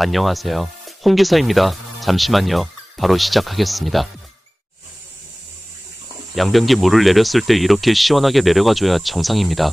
안녕하세요. 홍 기사입니다. 잠시만요. 바로 시작하겠습니다. 양변기 물을 내렸을 때 이렇게 시원하게 내려가줘야 정상입니다.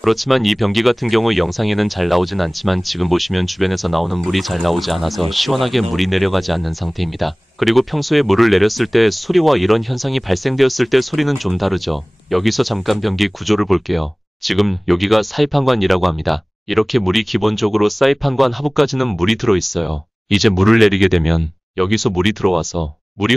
그렇지만 이 변기 같은 경우 영상에는 잘 나오진 않지만 지금 보시면 주변에서 나오는 물이 잘 나오지 않아서 시원하게 물이 내려가지 않는 상태입니다. 그리고 평소에 물을 내렸을 때 소리와 이런 현상이 발생되었을 때 소리는 좀 다르죠. 여기서 잠깐 변기 구조를 볼게요. 지금 여기가 사이판관이라고 합니다. 이렇게 물이 기본적으로 사이판관 하부까지는 물이 들어있어요. 이제 물을 내리게 되면 여기서 물이 들어와서 물이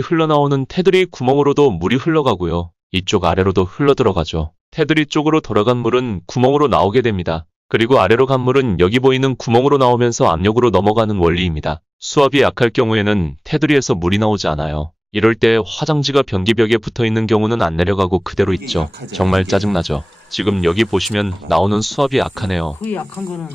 흘러나오는 테두리 구멍으로도 물이 흘러가고요. 이쪽 아래로도 흘러 들어가죠. 테두리 쪽으로 돌아간 물은 구멍으로 나오게 됩니다. 그리고 아래로 간 물은 여기 보이는 구멍으로 나오면서 압력으로 넘어가는 원리입니다. 수압이 약할 경우에는 테두리에서 물이 나오지 않아요. 이럴 때 화장지가 변기벽에 붙어 있는 경우는 안 내려가고 그대로 있죠. 정말 짜증나죠. 지금 여기 보시면 나오는 수압이 약하네요. 그 약한 거는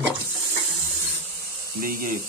근데 이게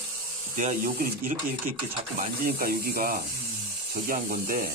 내가 여기를 이렇게 이렇게 이렇게 자꾸 만지니까 여기가 저기 한 건데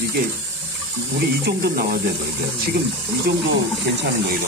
이게 물이 이 정도 나와야 돼 이게 지금 이 정도 괜찮은 거 이거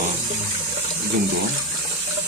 이 정도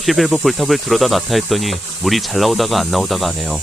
fill valve ball tap을 들었다 놨다 했더니 물이 잘 나오다가 안 나오다가 하네요.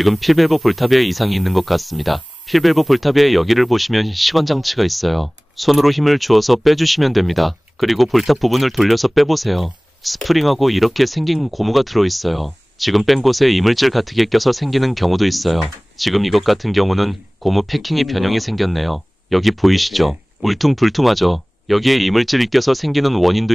지금 fill valve ball tap에 이상이 있는 것 같습니다. fill valve ball tap에 여기를 보시면 시건 장치가 있어요. 손으로 힘을 주어서 빼주시면 됩니다. 그리고 ball tap 부분을 돌려서 빼보세요. 스프링하고 이렇게 생긴 고무가 들어있어요. 지금 뺀 곳에 이물질 같은 게 껴서 생기는 경우도 있어요. 지금 이것 같은 경우는 고무 패킹이 변형이 생겼네요. 여기 보이시죠? 울퉁불퉁하죠? 여기에 이물질이 껴서 생기는 원인도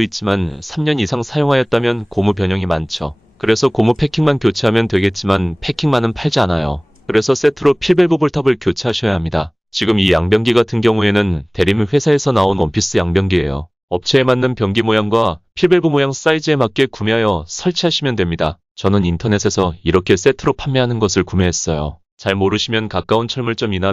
있지만 3년 이상 사용하였다면 고무 변형이 많죠. 그래서 고무 패킹만 교체하면 되겠지만 패킹만은 팔지 않아요. 그래서 세트로 fill valve ball tap을 교체하셔야 합니다. 지금 이 양변기 같은 경우에는 대림 회사에서 나온 원피스 양변기예요. 업체에 맞는 변기 모양과 fill valve 모양 사이즈에 맞게 구매하여 설치하시면 됩니다. 저는 인터넷에서 이렇게 세트로 판매하는 것을 구매했어요. 잘 모르시면 가까운 철물점이나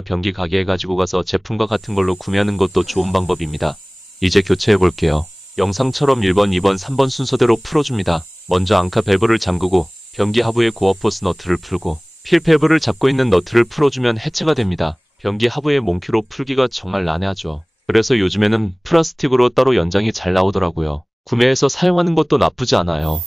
변기 가게에 가지고 가서 제품과 같은 걸로 구매하는 것도 좋은 방법입니다. 이제 교체해 볼게요. 영상처럼 1번, 2번, 3번 순서대로 풀어줍니다. 먼저 앙카 밸브를 잠그고 변기 하부의 고압호스 너트를 풀고 fill valve를 잡고 있는 너트를 풀어주면 해체가 됩니다. 변기 하부의 몽키로 풀기가 정말 난해하죠. 그래서 요즘에는 플라스틱으로 따로 연장이 잘 나오더라고요. 구매해서 사용하는 것도 나쁘지 않아요.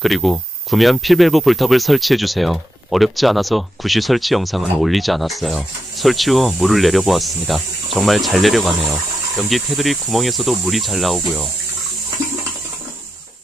그리고 구매한 fill valve ball tap을 설치해주세요. 어렵지 않아서 굳이 설치 영상은 올리지 않았어요. 설치 후 물을 내려보았습니다. 정말 잘 내려가네요. 변기 테두리 구멍에서도 물이 잘 나오고요.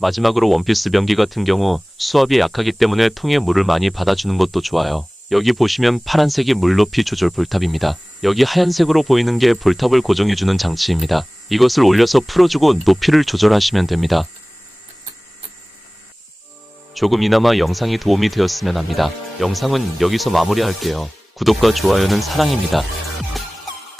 마지막으로 원피스 변기 같은 경우 수압이 약하기 때문에 통에 물을 많이 받아주는 것도 좋아요. 여기 보시면 파란색이 물 높이 조절 볼탑입니다. 여기 하얀색으로 보이는 게 볼탑을 고정해주는 장치입니다. 이것을 올려서 풀어주고 높이를 조절하시면 됩니다. 조금이나마 영상이 도움이 되었으면 합니다. 영상은 여기서 마무리할게요. 구독과 좋아요는 사랑입니다.